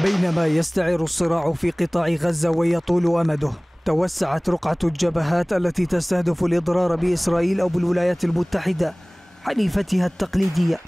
بينما يستعر الصراع في قطاع غزة ويطول أمده. توسعت رقعة الجبهات التي تستهدف الإضرار بإسرائيل أو بالولايات المتحدة حليفتها التقليدية.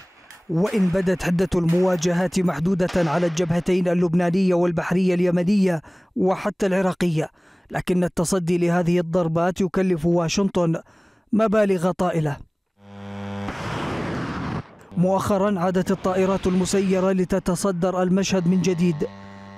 وإن بدت حدة المواجهات محدودة على الجبهتين اللبنانية والبحرية اليمنية وحتى العراقية لكن التصدي لهذه الضربات يكلف واشنطن مبالغ طائلة. مؤخرا عادت الطائرات المسيرة لتتصدر المشهد من جديد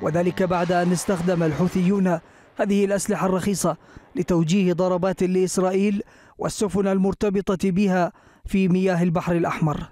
وذلك بعد أن استخدم الحوثيون هذه الأسلحة الرخيصة لتوجيه ضربات لإسرائيل والسفن المرتبطة بها في مياه البحر الأحمر.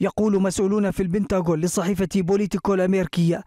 يقول مسؤولون في البنتاغون لصحيفة بوليتيكو الأمريكية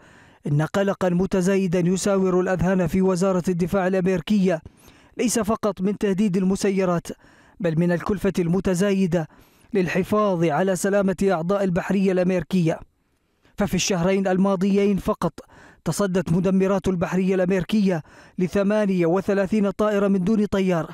إن قلقا متزايدا يساور الأذهان في وزارة الدفاع الأمريكية ليس فقط من تهديد المسيرات بل من الكلفة المتزايدة للحفاظ على سلامة أعضاء البحرية الأمريكية. ففي الشهرين الماضيين فقط تصدت مدمرات البحرية الأمريكية لثمانية وثلاثين طائرة من دون طيار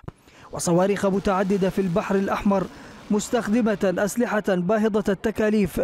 وصواريخ متعددة في البحر الأحمر مستخدمة أسلحة باهظة التكاليف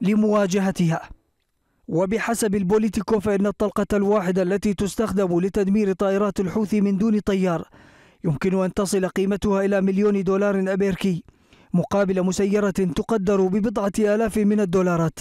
لمواجهتها. وبحسب البوليتيكو فإن الطلقة الواحدة التي تستخدم لتدمير طائرات الحوثي من دون طيار يمكن أن تصل قيمتها إلى مليون دولار أمريكي. مقابل مسيرة تقدر ببضعة آلاف من الدولارات.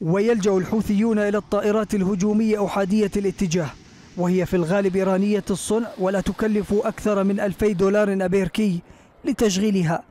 ويلجأ الحوثيون إلى الطائرات الهجومية أحادية الاتجاه وهي في الغالب إيرانية الصنع ولا تكلف أكثر من ألفي دولار أمريكي لتشغيلها.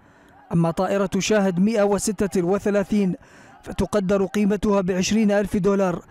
أما طائرة شاهد 136 فتقدر قيمتها بعشرين ألف دولار.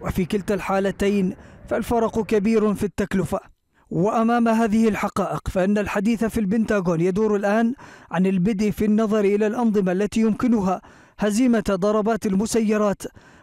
وفي كلتا الحالتين فالفرق كبير في التكلفة. وأمام هذه الحقائق فإن الحديث في البنتاغون يدور الآن عن البدء في النظر إلى الأنظمة التي يمكنها هزيمة ضربات المسيرات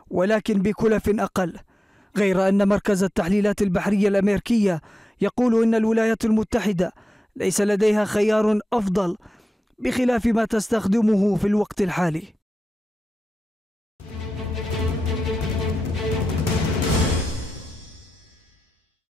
ولكن بكلف أقل. غير أن مركز التحليلات البحرية الأمريكية يقول إن الولايات المتحدة ليس لديها خيار أفضل بخلاف ما تستخدمه في الوقت الحالي.